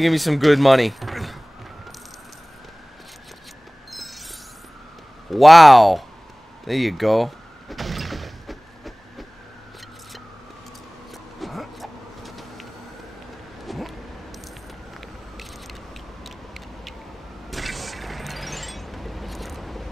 Give me some good money. Wow. There you go.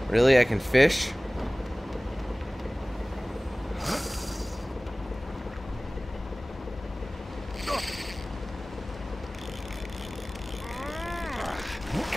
Really? I can fish?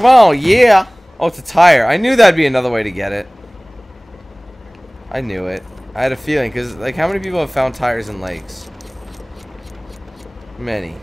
Come on, yeah! Oh, it's a tire. I knew that'd be another way to get it. I knew it. I had a feeling, because, like, how many people have found tires in lakes? Many.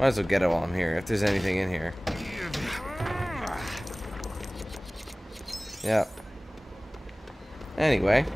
Might as well get it while I'm here, if there's anything in here. Yep. Anyway.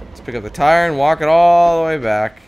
Let's pick up the tire and walk it all the way back.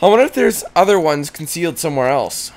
I wonder if there's other ones concealed somewhere else.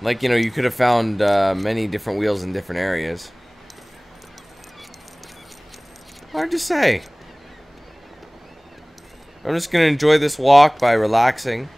Like, you know, you could have found uh, many different wheels in different areas. Hard to say. I'm just going to enjoy this walk by relaxing.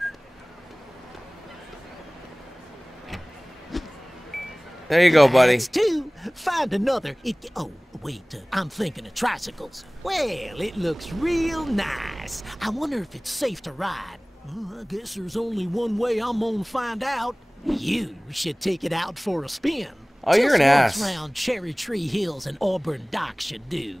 There you go, buddy. That's two. Find another. It. Oh, wait. Uh, I'm thinking of tricycles. Well, it looks real nice. I wonder if it's safe to ride. Well, I guess there's only one way I'm gonna find out. You should take it out for a spin. Oh, you're an Just ass. once round Cherry Tree Hills and Auburn Dock should do.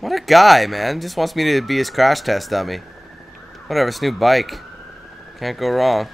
What a guy, man. Just wants me to be his crash test dummy. Whatever, it's new bike. Can't go wrong.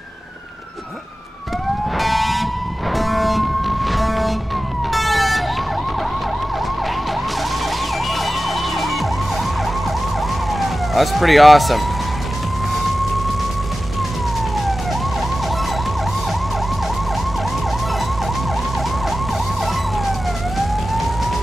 That's pretty awesome.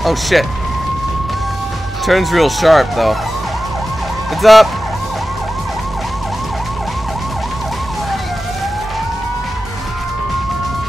Oh shit. Turns real sharp though. What's up?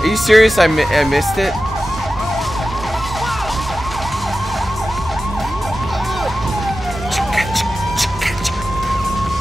Are you serious? I, mi I missed it?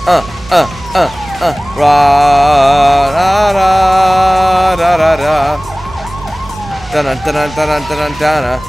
Uh, uh, uh, uh. Ra, ra, ra, ra, ra, ra. Dun, dun, dun, dun, dun, dun, dun.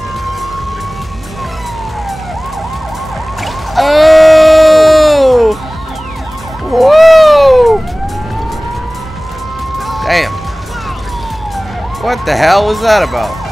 Oh! Whoa! Damn. What the hell was that about?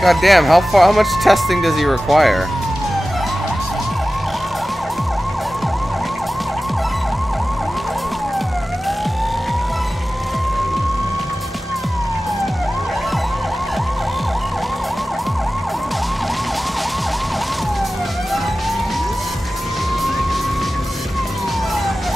God damn, how far how much testing does he require?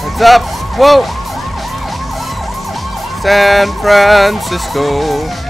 What's up? Whoa! San Francisco.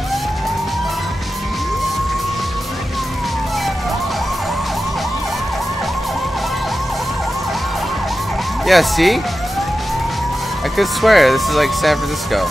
Yeah, see? I could swear this is like San Francisco.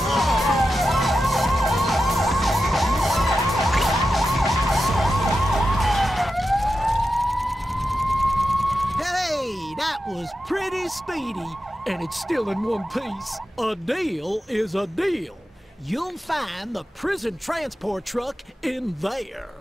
Hey, that was pretty speedy, and it's still in one piece. A deal is a deal. You'll find the prison transport truck in there.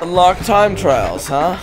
Unlock time trials, huh?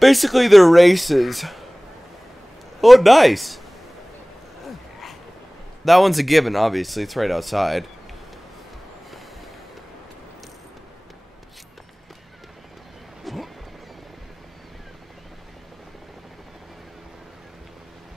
Basically, they're races. Oh, nice. That one's a given, obviously. It's right outside.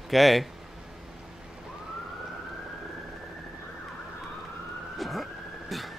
Okay.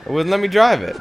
It wouldn't let me drive it.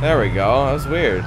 There we go. That was weird.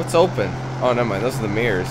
What's open? Oh, never mind. Those are the mirrors.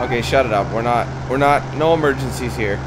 Okay, shut it up. We're not, we're not, no emergencies here.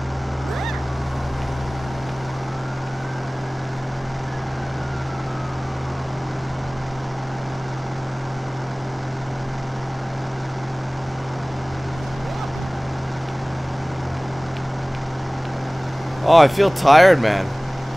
Oh, I feel tired, man.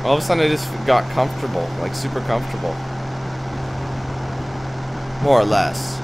All of a sudden I just got comfortable, like super comfortable. More or less.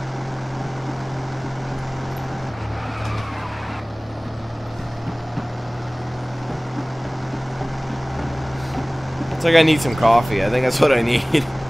It's like I need some coffee. I think that's what I need.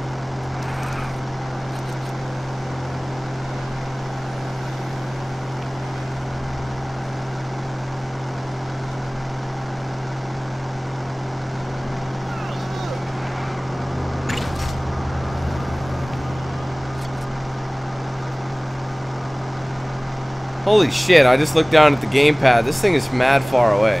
Holy shit, I just looked down at the gamepad. This thing is mad far away.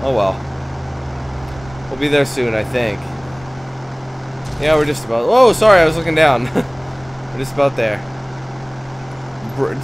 Oh well. We'll be there soon, I think. Yeah, we're just about... Oh, sorry, I was looking down. we're just about there.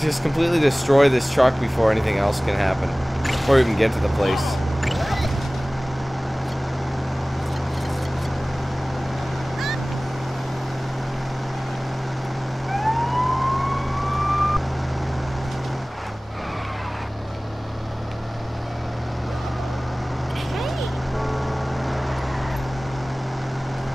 Just completely destroy this truck before anything else can happen. Before we even get to the place.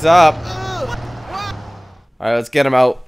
Heads up. Alright, let's get him out.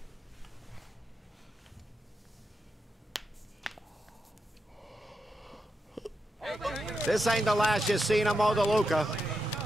This ain't the last you've seen of Mo DeLuca.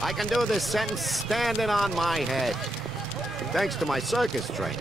I can do this sentence standing on my head. Thanks to my circus trains.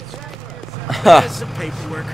There's some paperwork.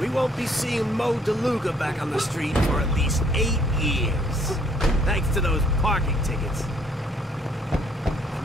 We won't be seeing Mo DeLuca back on the street for at least eight years. Thanks to those parking tickets.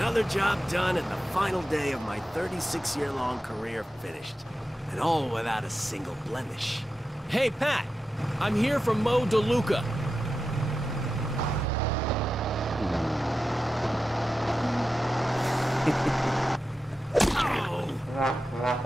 Another job done and the final day of my 36-year-long career finished. And all without a single blemish. Hey, Pat. I'm here from Mo DeLuca.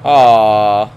Aww.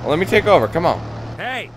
Well, let me take over. Come on. Hey!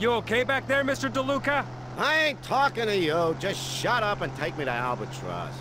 You okay back there, Mr. DeLuca? I ain't talking to you. Just shut up and take me to Albatross.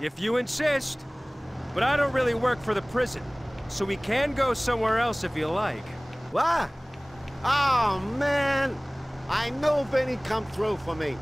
If you insist. But I don't really work for the prison, so we can go somewhere else if you like. What? Oh, man. I knew Vinny come through for me.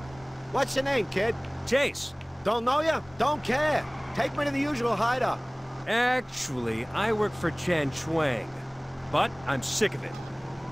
What's your name, kid? Chase, Don't know you? Don't care. Take me to the usual hideout. actually, I work for Chan Chuang. But I'm sick of it.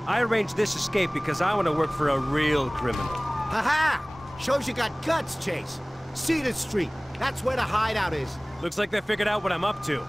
I arranged this escape because I want to work for a real criminal. Ha-ha! Shows you got guts, Chase. Cedar Street. That's where the hideout is. Looks like they figured out what I'm up to.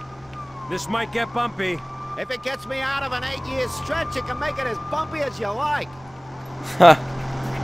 This might get bumpy. If it gets me out of an eight-year stretch, you can make it as bumpy as you like.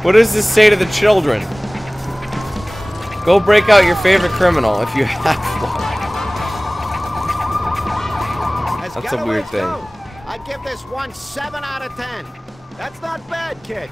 What does this say to the children? Go break out your favorite criminal if you have one. As That's a weird thing. go, I'd give this one 7 out of 10. That's not bad, kid.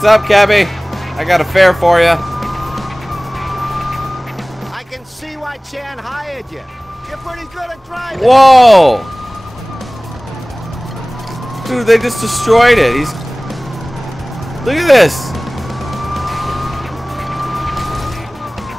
What's up, Cabby? I got a fare for you. I can see why Chan hired you. You're pretty good at driving. Whoa! Dude, they just destroyed it. He's. Look at this.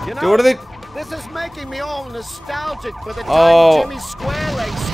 You know, Dude, what are they? This is making me all nostalgic for the time Oh. Jimmy Squarelegs.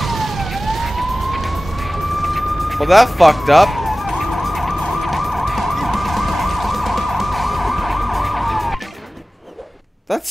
Well, that fucked up.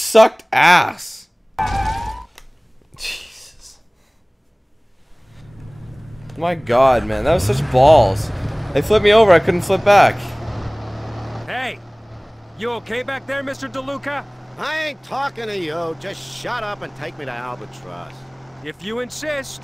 Sucked ass. Jesus. My god, man. That was such balls. They flipped me over. I couldn't flip back. Hey! You okay back there, Mr. DeLuca? I ain't talking to you. Just shut up and take me to Albatross. If you insist.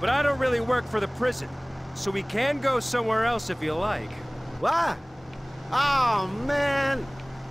But I don't really work for the prison, so we can go somewhere else if you like. What? Oh, man.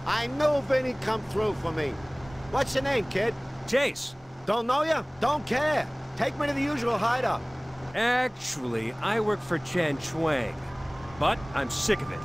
I know Vinny come through for me. What's your name, kid? Chase, Don't know you? Don't care. Take me to the usual hideout. actually, I work for Chan Chuang. But I'm sick of it.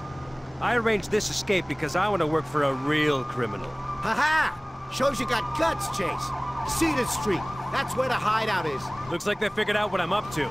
I arranged this escape because I want to work for a real criminal. Ha-ha! Shows you got guts, Chase. Cedar Street. That's where the hideout is. Looks like they figured out what I'm up to.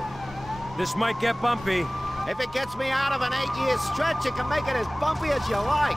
This might get bumpy. If it gets me out of an eight-year stretch, you can make it as bumpy as you like.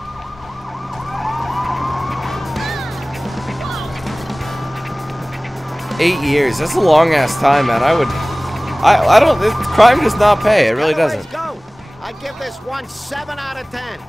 Eight years. That's a long ass time, man. I would. I I don't. This, crime does not pay. It really doesn't. go. I give this one seven out of ten.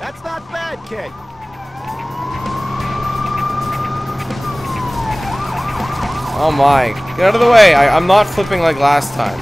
That's not bad, kid. Oh my. Get out of the way. I, I'm not flipping like last time.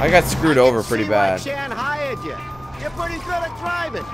I got screwed I over pretty bad. Chan hired you. You're pretty good at driving.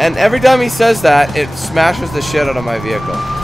And every time he says that, it smashes the shit out of my vehicle.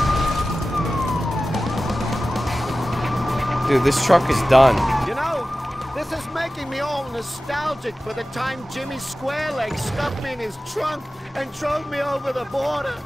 Dude, this truck is done. You know, this is making me all nostalgic for the time Jimmy Squarelegs stuffed me in his trunk and drove me over the border.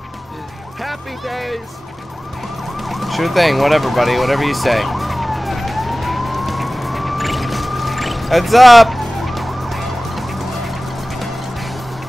Happy days. Sure thing. Whatever, buddy. Whatever you say. Heads up!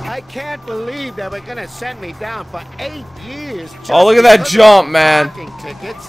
I can't believe they we're gonna send me down for eight years. Oh, look at that jump, man. Tickets.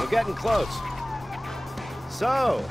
We're getting close. So,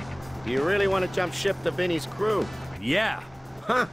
do you really want to jump ship to Vinny's crew? Yeah. Huh?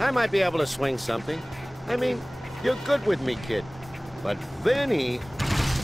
I might be able to swing something. I mean, you're good with me, kid. But Vinny,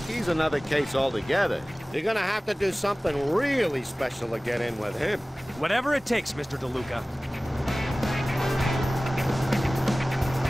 he's another case altogether. You're gonna have to do something really special to get in with him. Whatever it takes, Mr. DeLuca.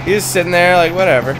He's sitting there like, whatever.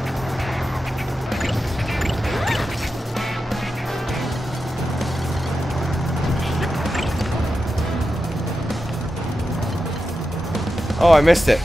Oh, I missed it.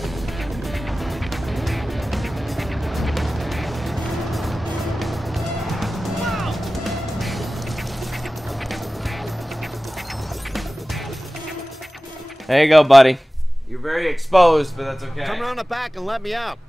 There you go, buddy. You're very exposed, but that's okay. Come around the back and let me out.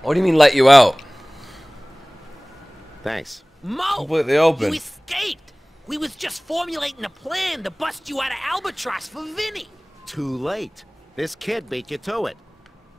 What do you mean let you out? Thanks. Mo! Completely open. You escaped! We was just formulating a plan to bust you out of Albatross for Vinny! Too late. This kid beat you to it.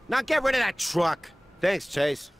Now get rid of that truck. Thanks, Chase.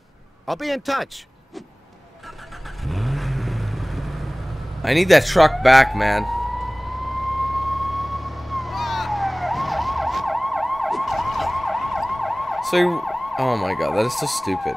I'll be in touch. I need that truck back, man. So, you- oh my god, that is so stupid.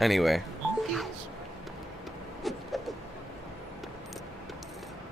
Anyway.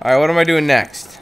Alright, what am I doing next?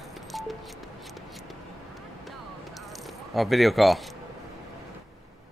Oh, video call.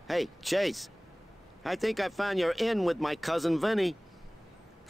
Hey, Chase. I think I found your in with my cousin Vinny.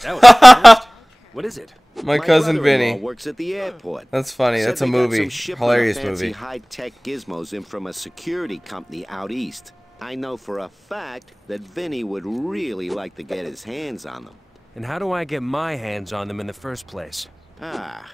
That was fast. What is it? My cousin brother-in-law Vinny. works at the airport. That's funny. Said That's a movie. some Hilarious fancy movie. high-tech gizmos in from a security company out east. I know for a fact that Vinny would really like to get his hands on them. And how do I get my hands on them in the first place? Ah.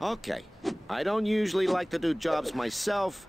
Okay. I don't usually like to do jobs myself,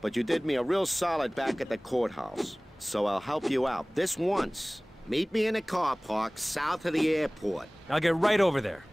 but you did me a real solid back at the courthouse. So I'll help you out. This once. Meet me in a car park south of the airport. I'll get right over there.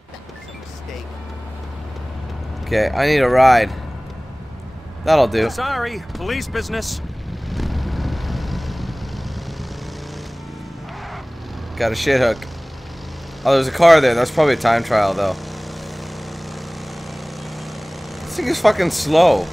Okay, I need a ride. That'll do. Sorry, police business. Got a shit hook. Oh, there's a car there. That's probably a time trial, though. Thing is fucking slow.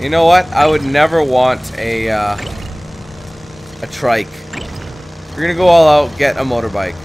You know what? I would never want a, uh, a trike. You're gonna go all out, get a motorbike.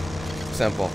Simple.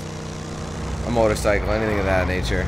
a motorcycle, anything of that nature.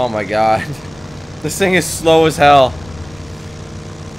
Oh my god. This thing is slow as hell.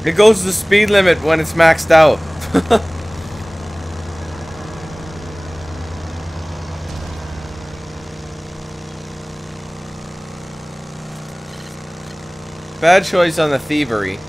It goes the speed limit when it's maxed out. Bad choice on the thievery.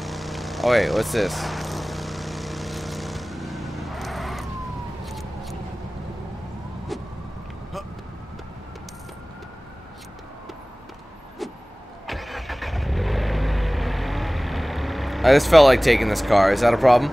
Oh wait, what's this? I just felt like taking this car. Is that a problem?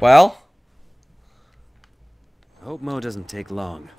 Well? I hope Mo doesn't take long.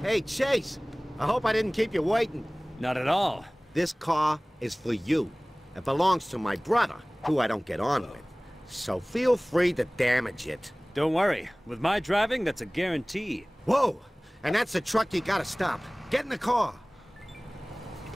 Hey, Chase. I hope I didn't keep you waiting. Not at all. This car is for you. It belongs to my brother, who I don't get on with. So feel free to damage it. Don't worry. With my driving, that's a guarantee. Whoa! And that's the truck you gotta stop. Get in the car.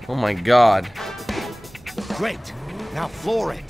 Oh my god. Great. Now floor it.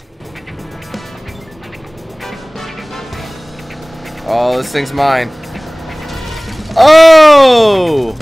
Oh, this thing's mine. Oh!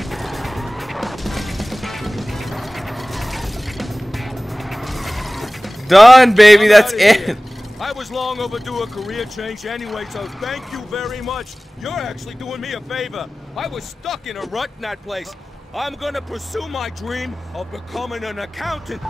Done, baby. I'm That's it. Here. I was long overdue a career change anyway, so thank you very much. You're actually doing me a favor. I was stuck in a rut in that place. I'm gonna pursue my dream of becoming an accountant.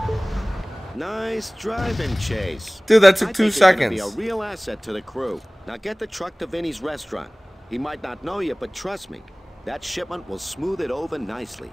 Nice driving, Chase. Dude, that took I two think you're Be a real asset to the crew. Now get the truck to Vinny's restaurant. He might not know you, but trust me, that shipment will smooth it over nicely.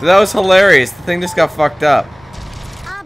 Dude, that was hilarious. The thing just got fucked up.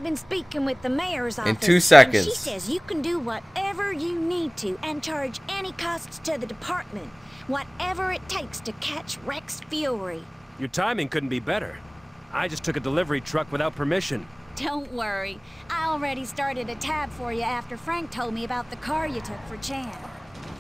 I've been speaking with the mayor's office. In two And seconds. she says you can do whatever you need to and charge any costs to the department. Whatever it takes to catch Rex Fury. Your timing couldn't be better. I just took a delivery truck without permission. Don't worry. I already started a tab for you after Frank told me about the car you took for Chan.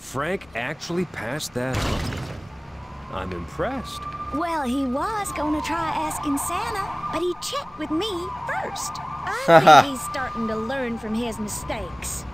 Frank actually passed that on. I'm impressed. Well, he was gonna try asking Santa, but he checked with me first. I think he's starting to learn from his mistakes.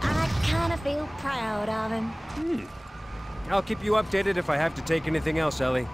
I kinda feel proud of him. Hmm. I'll keep you updated if I have to take anything else, Ellie.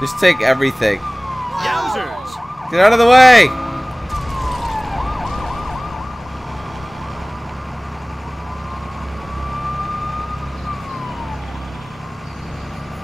Just take everything. Yowzers! Get out of the way!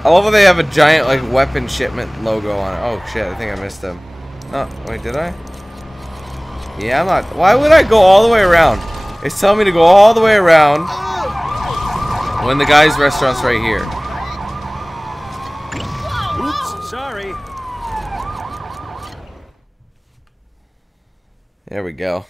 I love how they have a giant like weapon shipment logo on it. Oh shit, I think I missed them. Oh, wait, did I? Yeah, I'm not. Why would I go all the way around? It's telling me to go all the way around when the guy's restaurant's right here. Oops, sorry. There we go.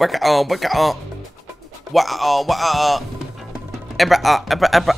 It on, it on. Wow, wow. Ebra, uh, ebra, ebra.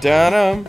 Dun-dum.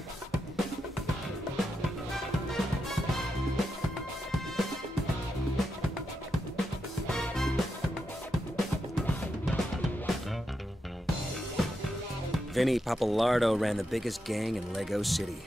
Vinny Pappalardo ran the biggest gang in Lego City.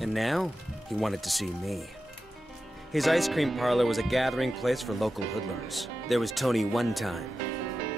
And now, he wanted to see me. His ice cream parlor was a gathering place for local hoodlums. There was Tony one time.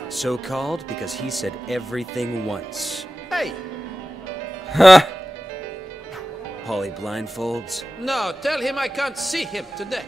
So called because he said everything once. Hey! Huh. Polly blindfolds, No, tell him I can't see him today.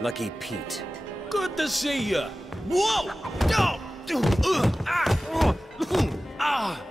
Lucky Pete. Good to see you. Whoa! Oh! Uh, ah, oh, ah.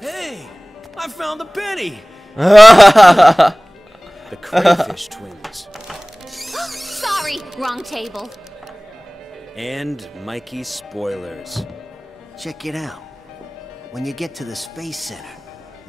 Hey, I found the penny. The Crayfish Twins. Sorry, wrong table. And Mikey Spoilers. Check it out. When you get to the Space Center,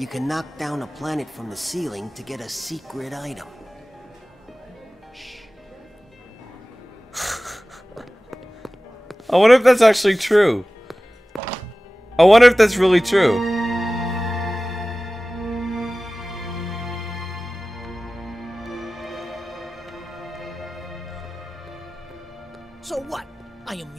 You can knock down a planet from the ceiling to get a secret item. I wonder if that's actually true. I wonder if that's really true.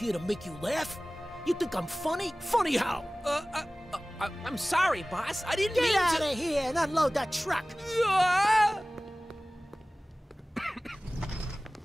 Here to make you laugh? You think I'm funny? Funny how? Uh, uh, uh, I- I'm sorry, boss. I didn't Get mean out to. of here and unload that truck.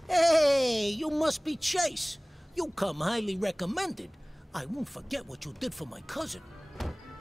Hey, you must be Chase. You come highly recommended. I won't forget what you did for my cousin.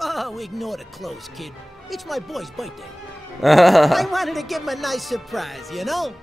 Oh, ignore the clothes, kid. It's my boy's birthday. I wanted to give him a nice surprise, you know?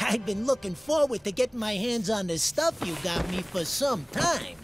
I've been looking forward to getting my hands on the stuff you got me for some time.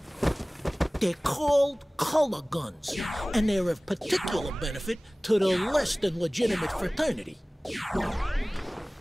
They're called color guns, and they're of particular benefit to the less than legitimate fraternity.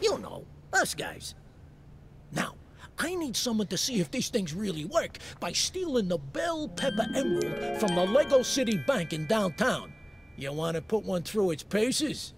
You know, us guys. Now, I need someone to see if these things really work by stealing the Bell Pepper Emerald from the Lego City Bank in downtown. You want to put one through its paces?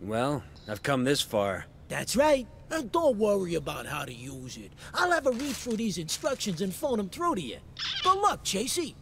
Well, I've come this far. That's right. And don't worry about how to use it. I'll have a read through these instructions and phone them through to you. Good luck, Chasey.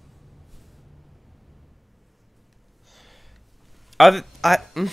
I, I, mm,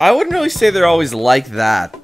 I wouldn't really say they're always like that.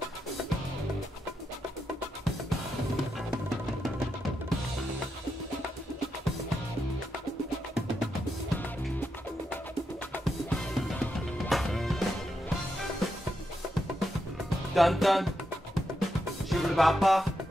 Bop bop.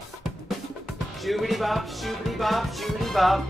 Shoobity bop, shoobity bop, shoobity bop.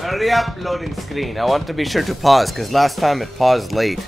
Hurry up, loading screen. I want to be sure to pause, because last time it paused late.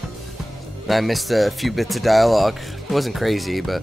And I missed a few bits of dialogue. It wasn't crazy, but...